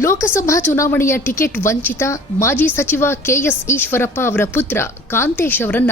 ಲೋಕಸಭಾ ಚುನಾವಣೆಯ ಟಿಕೆಟ್ ವಂಚಿತ ಮಾಜಿ ಸಚಿವ ಕೆಎಸ್ ಈಶ್ವರಪ್ಪ ಅವರ ಪುತ್ರ ಕಾಂತೇಶ್ ಅವರನ್ನ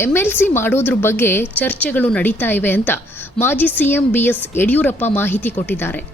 ಎಂಎಲ್ಸಿ ಮಾಡೋದ್ರ ಬಗ್ಗೆ ಚರ್ಚೆಗಳು ನಡೀತಾ ಇವೆ ಅಂತ ಮಾಜಿ ಸಿಎಂ ಬಿಎಸ್ ಯಡಿಯೂರಪ್ಪ ಮಾಹಿತಿ ಕೊಟ್ಟಿದ್ದಾರೆ.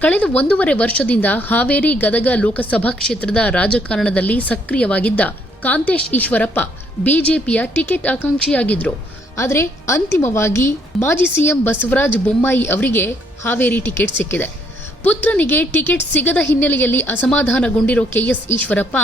ಕಳೆದ ಒಂದೂವರೆ ವರ್ಷದಿಂದ ಹಾವೇರಿ ಗದಗ ಲೋಕಸಭಾ ಕ್ಷೇತ್ರದ ರಾಜಕಾರಣದಲ್ಲಿ ಸಕ್ರಿಯವಾಗಿದ್ದ ಕಾಂತೇಶ್ ಈಶ್ವರಪ್ಪ ಬಿಜೆಪಿಯ ಟಿಕೆಟ್ ಆಕಾಂಕ್ಷಿಯಾಗಿದ್ರು. ಆದರೆ ಅಂತಿಮವಾಗಿ ಮಾಜಿ ಸಿಎಂ ಬಸವರಾಜ ಬೊಮ್ಮಾಯಿ ಅವರಿಗೆ ಹಾವೇರಿ ಟಿಕೆಟ್ ಸಿಕ್ಕಿದೆ. ಪುತ್ರನಿಗೆ ಟಿಕೆಟ್ ಸಿಗದ ಹಿನ್ನೆಲೆಯಲ್ಲಿ ಅಸಮಾಧಾನಗೊಂಡಿರೋ ಕೆಎಸ್ ಈಶ್ವರಪ್ಪ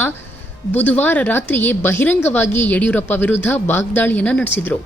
ಬುಧವಾರ ರಾತ್ರಿಯೇ ಬಹಿರಂಗವಾಗಿ ಯಡಿಯೂರಪ್ಪ ವಿರುದ್ಧ ವಾಗ್ದಾಳಿಯನ್ನ ನಡೆಸಿದ್ರು.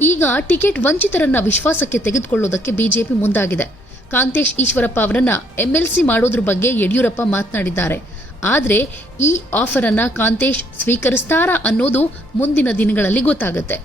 ಈಗ ಟಿಕೆಟ್ ವಂಚಿತರನ್ನ ವಿಶ್ವಾಸಕ್ಕೆ ತೆಗೆದುಕೊಳ್ಳೋದಕ್ಕೆ ಬಿಜೆಪಿ ಮುಂದಾಗಿದೆ. ಕಾಂತೇಶ್ ಈಶ್ವರಪ್ಪ ಅವರನ್ನ ಎಂಎಲ್ಸಿ ಮಾಡೋದ್ರ ಬಗ್ಗೆ ಯಡಿಯೂರಪ್ಪ ಮಾತನಾಡಿದ್ದಾರೆ. ಆದರೆ ಈ ಆಫರ್ ಅನ್ನ ಕಾಂತೇಶ್ ಸ್ವೀಕರಿಸ್ತಾರಾ ಅನ್ನೋದು ಮುಂದಿನ ದಿನಗಳಲ್ಲಿ ಗೊತ್ತಾಗುತ್ತೆ.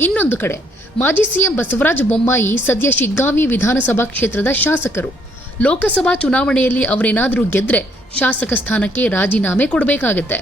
ಇನ್ನೊಂದು ಕಡೆ, ಮಾಜಿ ಸಿಎಂ ಬಸವರಾಜ ಬೊಮ್ಮಾಯಿ ಸದ್ಯ ಶಿಗ್ಗಾಂವಿ ವಿಧಾನಸಭಾ ಕ್ಷೇತ್ರದ ಶಾಸಕರು. ಲೋಕಸಭಾ ಚುನಾವಣೆಯಲ್ಲಿ ಅವರೇನಾದರೂ ಗೆದ್ರೆ ಶಾಸಕ ಸ್ಥಾನಕ್ಕೆ ರಾಜೀನಾಮೆ ಕೊಡಬೇಕಾಗತ್ತೆ.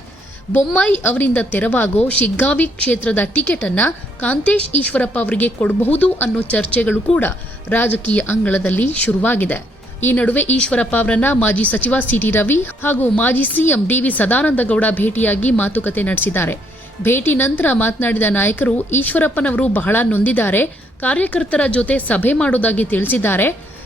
ಬೊಮ್ಮಾಯಿ ಅವರಿಂದ ತೆರವಾಗೋ ಶಿಗ್ಗಾವಿ ಕ್ಷೇತ್ರದ ಟಿಕೆಟ್ ಅನ್ನ ಕಾಂತೇಶ್ ಈಶ್ವರಪ್ಪ ಅವರಿಗೆ ಕೊಡಬಹುದು ಅನ್ನೋ ಚರ್ಚೆಗಳು ಕೂಡ ರಾಜಕೀಯ ಅಂಗಳದಲ್ಲಿ ಶುರುವಾಗಿದೆ. ಈ ನಡುವೆ ಈಶ್ವರಪ್ಪ ಅವರನ್ನ ಮಾಜಿ ಸಚಿವ ಸಿಟಿ ರವಿ ಹಾಗೂ ಮಾಜಿ ಸಿಎಂ ಡಿವಿ ಸದಾನಂದಗೌಡ ಭೇಟಿಯಾಗಿ ಮಾತುಕತೆ ನಡೆಸಿದ್ದಾರೆ. ಭೇಟಿ ನಂತರ ಮಾತನಾಡಿದ ನಾಯಕರು ಈಶ್ವರಪ್ಪನವರು ಬಹಳ ನೊಂದಿದ್ದಾರೆ, ಕಾರ್ಯಕರ್ತರ ಜೊತೆ ಸಭೆ ಮಾಡೋದಾಗಿ ತಿಳಿಸಿದ್ದಾರೆ.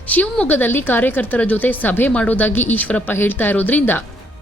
ಶಿವಮೊಗ್ಗದಲ್ಲಿ ಕಾರ್ಯಕರ್ತರ ಜೊತೆ ಸಭೆ ಮಾಡೋದಾಗಿ ಈಶ್ವರಪ್ಪ ಹೇಳ್ತಾ ಇರೋದ್ರಿಂದ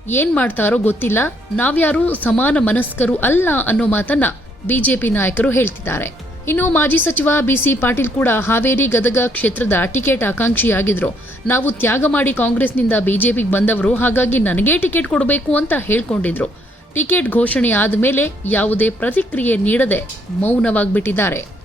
ಏನ್ ಮಾಡ್ತಾರೋ ಗೊತ್ತಿಲ್ಲ. ನಾವ್ಯಾರು ಸಮಾನ ಮನಸ್ಕರು ಅಲ್ಲ ಅನ್ನೋ ಮಾತನ್ನ ಬಿಜೆಪಿ ನಾಯಕರು ಹೇಳ್ತಿದ್ದಾರೆ. ಇನ್ನು ಮಾಜಿ ಸಚಿವ ಬಿಸಿ ಪಾಟೀಲ್ ಕೂಡ ಹಾವೇರಿ, ಗದಗ ಕ್ಷೇತ್ರದ ಟಿಕೆಟ್ ಆಕಾಂಕ್ಷಿಯಾಗಿದ್ರು. ನಾವು ತ್ಯಾಗ ಮಾಡಿ ಕಾಂಗ್ರೆಸ್ನಿಂದ ಬಿಜೆಪಿಗೆ ಬಂದವರು, ಹಾಗಾಗಿ ನನಗೇ ಟಿಕೆಟ್ ಕೊಡಬೇಕು ಅಂತ ಹೇಳ್ಕೊಂಡಿದ್ರು. ಟಿಕೆಟ್ ಘೋಷಣೆ ಆದ ಮೇಲೆ ಯಾವುದೇ ಪ್ರತಿಕ್ರಿಯೆ ನೀಡದೆ ಮೌನವಾಗ್ಬಿಟ್ಟಿದ್ದಾರೆ.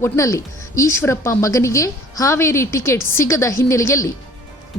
ಒಟ್ನಲ್ಲಿ ಈಶ್ವರಪ್ಪ ಮಗನಿಗೆ ಹಾವೇರಿ ಟಿಕೆಟ್ ಸಿಗದ ಹಿನ್ನೆಲೆಯಲ್ಲಿ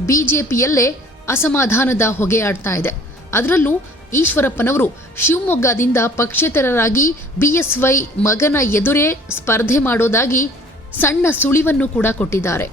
ಬಿಜೆಪಿಯಲ್ಲೇ ಅಸಮಾಧಾನದ ಹೊಗೆಯಾಡ್ತಾ ಇದೆ. ಅದರಲ್ಲೂ ಈಶ್ವರಪ್ಪನವರು ಶಿವಮೊಗ್ಗದಿಂದ ಪಕ್ಷೇತರರಾಗಿ ಬಿಎಸ್ವೈ ಮಗನ ಎದುರೇ ಸ್ಪರ್ಧೆ ಮಾಡೋದಾಗಿ ಸಣ್ಣ ಸುಳಿವನ್ನು ಕೂಡ ಕೊಟ್ಟಿದ್ದಾರೆ.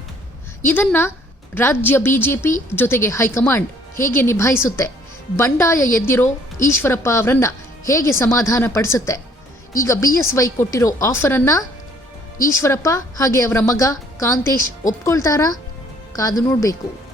ಇದನ್ನ ರಾಜ್ಯ ಬಿಜೆಪಿ ಜೊತೆಗೆ ಹೈಕಮಾಂಡ್ ಹೇಗೆ ನಿಭಾಯಿಸುತ್ತೆ? ಬಂಡಾಯ ಎದ್ದಿರೋ ಈಶ್ವರಪ್ಪ ಅವರನ್ನ ಹೇಗೆ ಸಮಾಧಾನ ಪಡಿಸುತ್ತೆ ಈಗ ಬಿಎಸ್ವೈ ಕೊಟ್ಟಿರೋ ಆಫರನ್ನು ಈಶ್ವರಪ್ಪ ಹಾಗೆ ಅವರ ಮಗ ಕಾಂತೇಶ್ ಒಪ್ಕೊಳ್ತಾರಾ? ಕಾದು ನೋಡಬೇಕು.